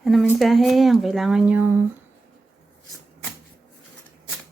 Ano mensahe ang kailangan nyong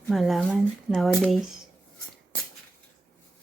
malaman nowadays?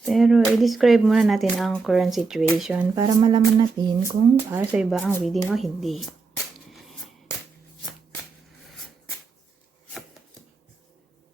Pero i-describe muna natin ang current situation para malaman natin kung para sa iba ang reading o hindi.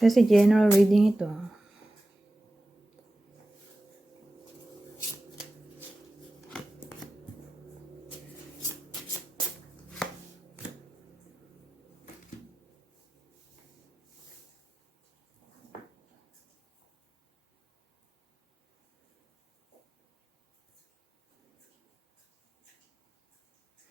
Kasi general reading ito.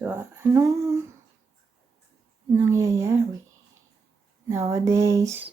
So, anong nangyayari? Nowadays,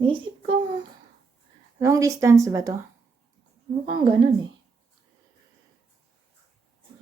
inisip ko, long distance ba to? Mukhang ganun eh.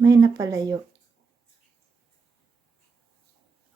May napalayo.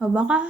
O baka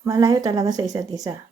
malayo talaga sa isa't isa.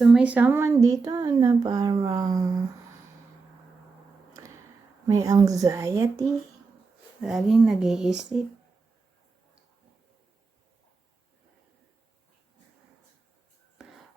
So may someone dito na parang may anxiety. Laging nag-iisip.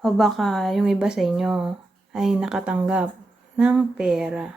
O baka yung iba sa inyo ay nakatanggap ng pera.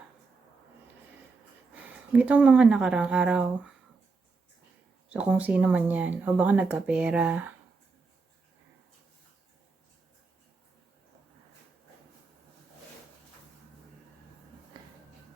Itong mga nakarang araw. So kung sino man yan. O baka nagkapera.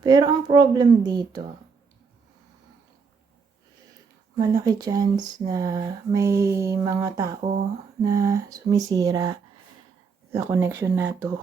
Pero ang problem dito, malaki chance na may mga tao na sumisira sa connection na to.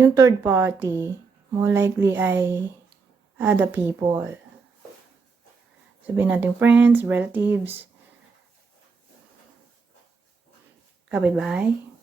Yung third party, more likely ay other people. Sabihin natin friends, relatives, kapitbahay.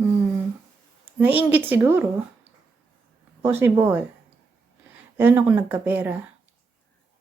Hmm. Naiingit siguro. Possible. Lalo na kung nagkapera.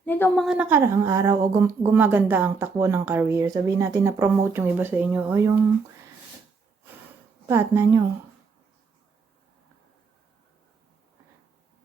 Nitong mga nakaraang araw o gum- gumaganda ang takbo ng career, sabihin natin na promote yung iba sa inyo o yung partner nyo.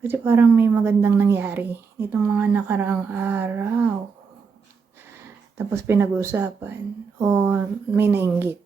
Kasi parang may magandang nangyari nitong mga nakaraang araw. Tapos pinag-uusapan o may nainggit.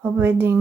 O pwedeng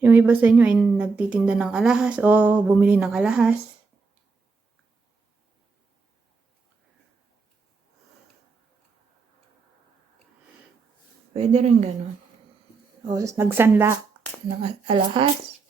yung iba sa inyo ay nagtitinda ng alahas o bumili ng alahas. Pwede rin ganun. O nagsanla ng al- alahas.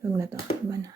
Huwag na to. Iba na.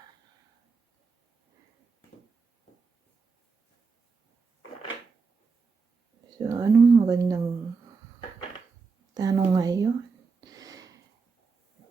So, anong magandang tanong ngayon?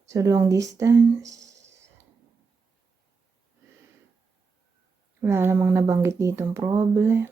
So, long distance. Wala namang nabanggit ditong problem.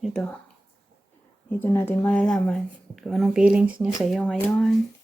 Ito. Dito natin malalaman kung anong feelings niya sa iyo ngayon.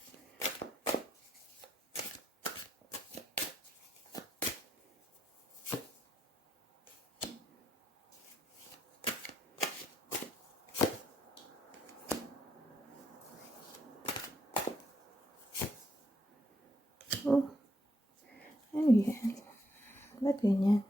Oh. Ano yan? Ba't ganyan?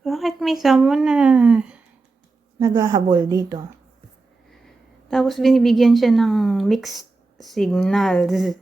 Bakit may someone na naghahabol dito? Tapos binibigyan siya ng mixed signals.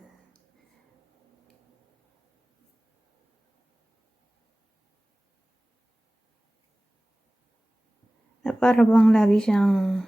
Na para bang lagi siyang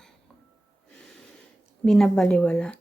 binabaliwala.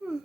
Hmm.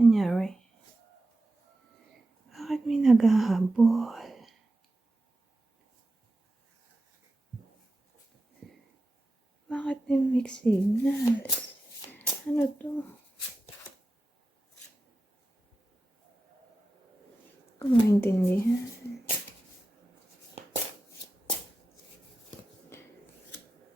Nangyari. Bakit may naghahabol? Mixed signals. Ano to? Kung maintindihan.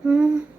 Hmm.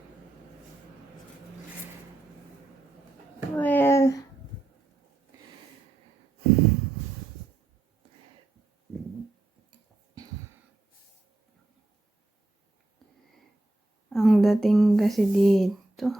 Dating kasi dito.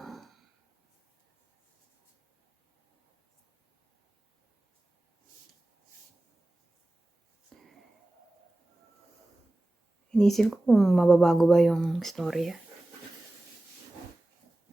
Inisip ko kung mababago ba yung storya.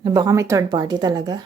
Na baka may third party talaga.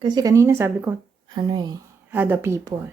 Kasi kanina sabi ko, ano eh, other people.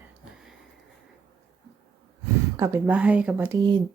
Kapitbahay, kapatid,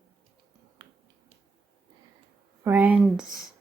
friends.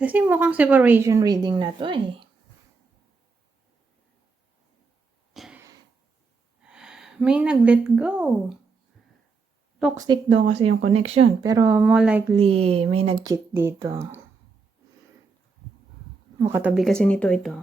Kasi mukhang separation reading na to eh. May nag-let go. Toxic daw kasi yung connection. Pero more likely, may nag-cheat dito. O katabi kasi nito ito.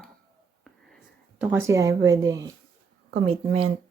Ito kasi ay pwede commitment.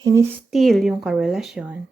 In-steal yung karelasyon.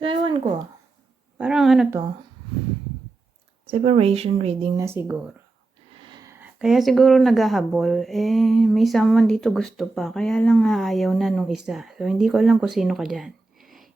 So, ewan ko. Parang ano to. Separation reading na siguro. Kaya siguro naghahabol, eh, may someone dito gusto pa. Kaya lang nga ayaw na nung isa. So, hindi ko alam kung sino ka dyan.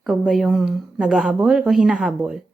Ikaw ba yung naghahabol o hinahabol?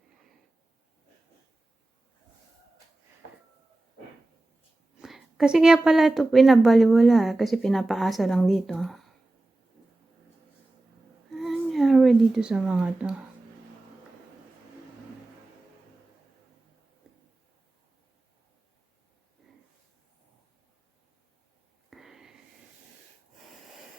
Kasi kaya pala ito pinabaliwala. Kasi pinapaasa lang dito. Ano nangyari dito sa mga to?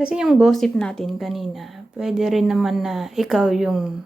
Kasi yung gossip natin kanina, pwede rin naman na ikaw yung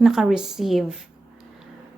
naka-receive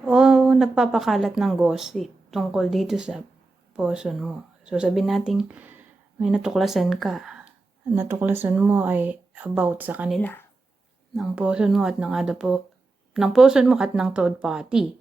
o nagpapakalat ng gossip tungkol dito sa person mo. So, sabi natin, may natuklasan ka. Natuklasan mo ay about sa kanila. Ng person mo at ng other po, ng person mo at ng third party.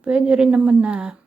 Pwede rin naman na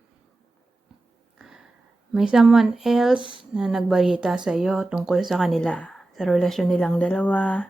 may someone else na nagbalita sa iyo tungkol sa kanila, sa relasyon nilang dalawa.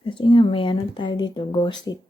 Kasi nga may ano tayo dito, gossip.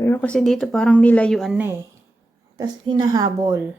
Pero kasi dito parang nilayuan na eh. Tapos hinahabol.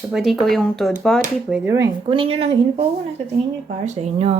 So, pwede ko yung third party, pwede rin. Kunin nyo lang yung info na sa tingin nyo para sa inyo.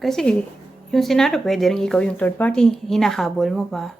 Kasi, yung senaryo, pwede rin ikaw yung third party, hinahabol mo pa.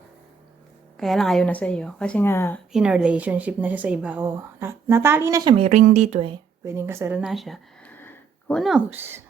Kaya lang ayaw na sa iyo. Kasi nga, in a relationship na siya sa iba. O, na, natali na siya, may ring dito eh. Pwedeng kasal na siya. Who knows?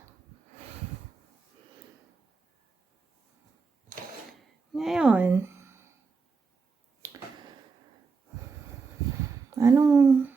Ngayon, anong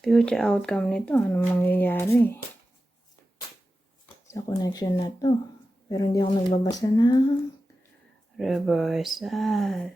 future outcome nito? Anong mangyayari sa connection na to? Pero hindi ako nagbabasa ng reversal.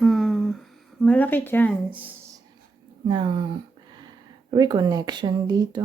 Hmm, malaki chance ng reconnection dito.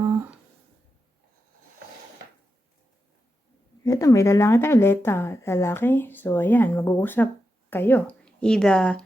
Ito, may lalaki tayo, leta, lalaki. So, ayan, mag-uusap kayo. Either,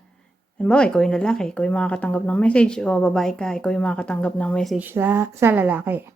halimbawa, ikaw yung lalaki, ikaw yung makakatanggap ng message, o babae ka, ikaw yung makakatanggap ng message sa, sa lalaki.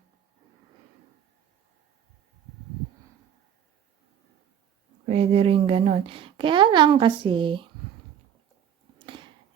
Pwede rin ganun. Kaya lang kasi,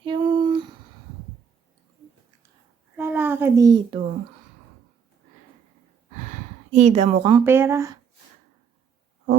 yung lalaki dito, either mukhang pera, o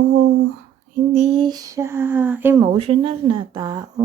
hindi siya emotional na tao.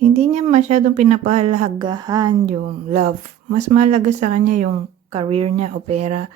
Hindi niya masyadong pinapahalagahan yung love. Mas mahalaga sa kanya yung career niya o pera.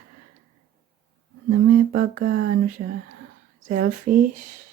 Na may pagka, ano siya, selfish.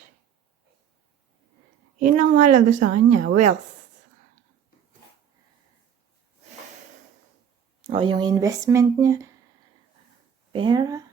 Yun lang mahalaga sa kanya, wealth. O yung investment niya, pera.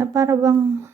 Na para bang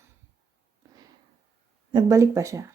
nagbalik pa siya.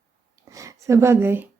Sa bagay,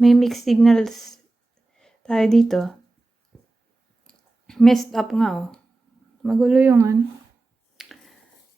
may mixed signals tayo dito. Messed up nga oh. Magulo yung ano.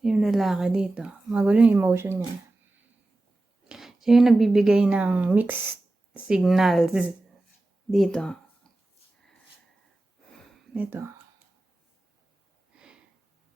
Yung lalaki dito. Magulo yung emotion niya. Siya yung nagbibigay ng mixed signals dito. Ito.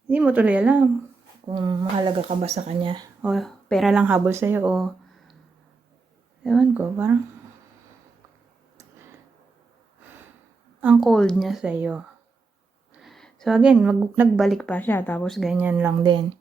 Hindi mo tuloy alam kung mahalaga ka ba sa kanya. O pera lang habol sa'yo o ewan ko, parang ang cold niya sa'yo. So again, mag, nagbalik pa siya tapos ganyan lang din.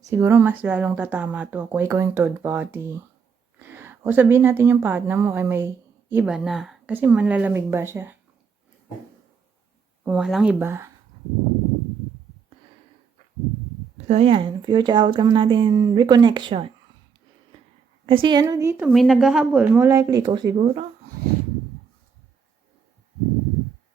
Siguro mas lalong tatama to kung ikaw yung third party. O sabihin natin yung partner mo ay may iba na. Kasi manlalamig ba siya? Kung walang iba. So, ayan. Future outcome natin, reconnection. Kasi ano dito, may naghahabol. More likely, ikaw siguro.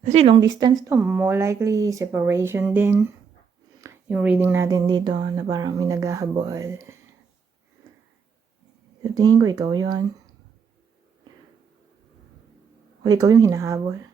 Kasi long distance to, more likely separation din. Yung reading natin dito na parang may naghahabol. So, tingin ko ikaw yon O ikaw yung hinahabol.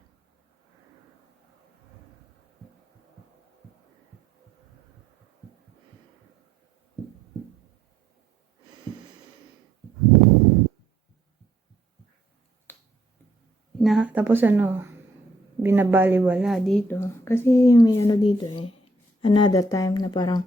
Na, tapos ano, binabaliwala dito. Kasi may ano dito eh. Another time na parang,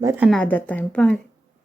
ba't another time pa?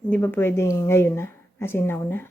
Hindi ba pwede ngayon na? As in now na?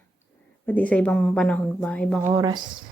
Pwede sa ibang panahon pa, ibang oras.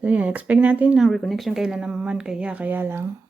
So yan, expect natin ng reconnection kailan naman kaya, kaya lang.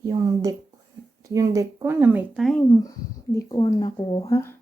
Yung deck, yung deck ko na may time, hindi ko nakuha.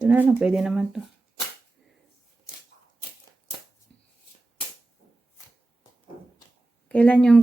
Ito na lang, pwede naman to. Kailan yung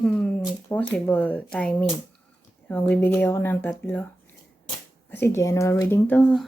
possible timing? So, magbibigay ako ng tatlo. Kasi general reading to.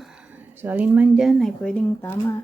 So, alin man dyan ay pwedeng tama.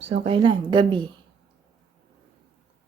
So, kailan? Gabi.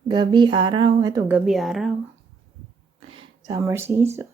Gabi, araw. Ito, gabi, araw. Summer season.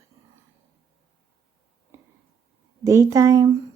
Daytime.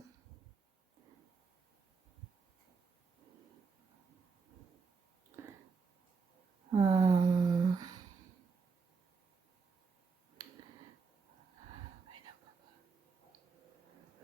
Um,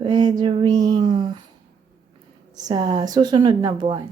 weathering sa susunod na buwan.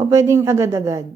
O pwedeng agad-agad.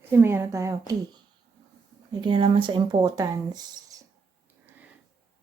Kasi may ano tayo, okay. May kinalaman sa importance.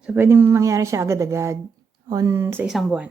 So, pwedeng mangyari siya agad-agad on sa isang buwan.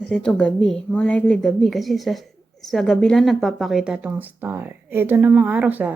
Kasi ito gabi. More likely gabi. Kasi sa, sa gabi lang nagpapakita tong star. Ito namang araw sa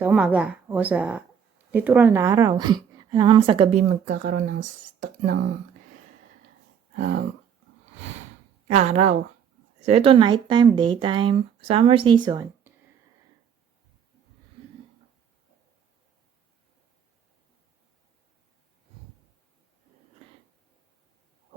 sa umaga o sa literal na araw. Alam sa gabi magkakaroon ng ng um, araw. So ito nighttime, daytime, summer season.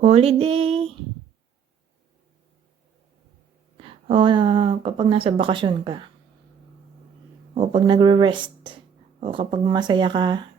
Holiday. O uh, kapag nasa bakasyon ka. O pag nagre-rest. O kapag masaya ka.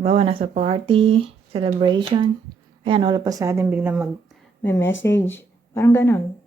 Bawa nasa party, celebration. Ayan, wala pa sa atin biglang mag may message. Parang ganon.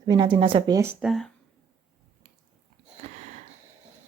Sabihin natin nasa fiesta.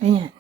Ayan.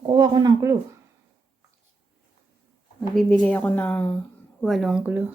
Kukuha ko ng clue. Magbibigay ako ng walong clue.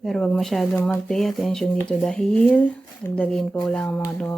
Pero wag masyadong mag-pay attention dito dahil nagdagin po lang mga to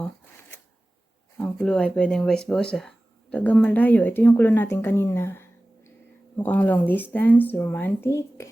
Ang clue ay pwedeng vice versa. Taga malayo. Ito yung clue natin kanina. Mukhang long distance, romantic.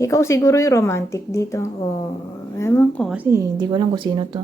Ikaw siguro yung romantic dito. O, ewan ko kasi hindi ko alam kung sino to.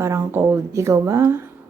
Parang cold. Ikaw ba?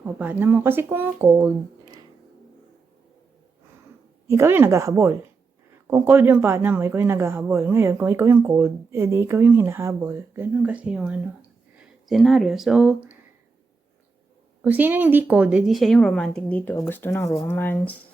O partner mo? Kasi kung cold, ikaw yung naghahabol. Kung cold yung partner mo, ikaw yung naghahabol. Ngayon, kung ikaw yung cold, edi ikaw yung hinahabol. Ganun kasi yung ano, scenario. So, kung sino hindi cold, edi siya yung romantic dito o gusto ng romance.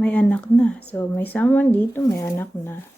May anak na. So, may someone dito, may anak na.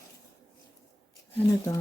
Ano to?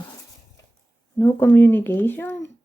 No communication?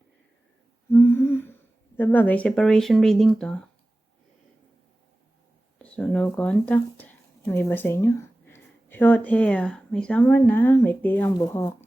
Mhm. Sabagay, separation reading to. So, no contact. Yung iba sa inyo. Short hair. May someone na may ang buhok.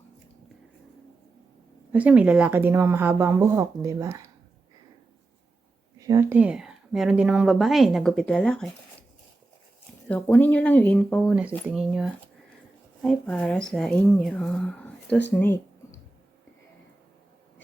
Kasi may lalaki din namang mahaba ang buhok, di ba? Short hair. Meron din namang babae, nagupit lalaki. So, kunin nyo lang yung info na sa tingin nyo ay para sa inyo. Ito, snake.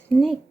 Snake.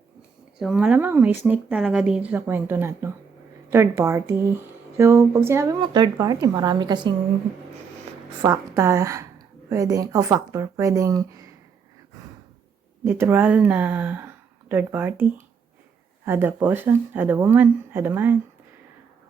So, malamang may snake talaga dito sa kwento na to. Third party. So, pag sinabi mo third party, marami kasing fakta, pwedeng, o factor, pwedeng literal na third party. Ada person, ada woman, ada man.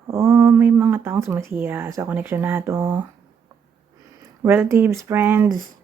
O may mga taong sumasira sa connection na to. Relatives, friends,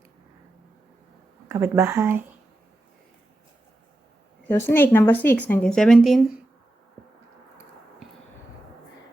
kapitbahay. So, Snake, number 6, 1917.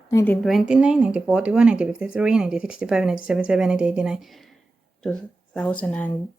1929, 1941, 1953, 1965, 1977, 1989, 2001.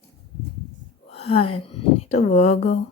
Ito, Virgo.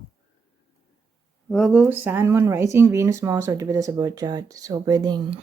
Virgo, Sun, Moon, Rising, Venus, Mars, o Jupiter sa birth chart. So, pwedeng...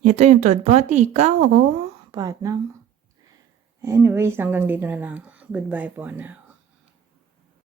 Ito yung third party. Ikaw, oh. Partner. Anyways, hanggang dito na lang. Goodbye po now.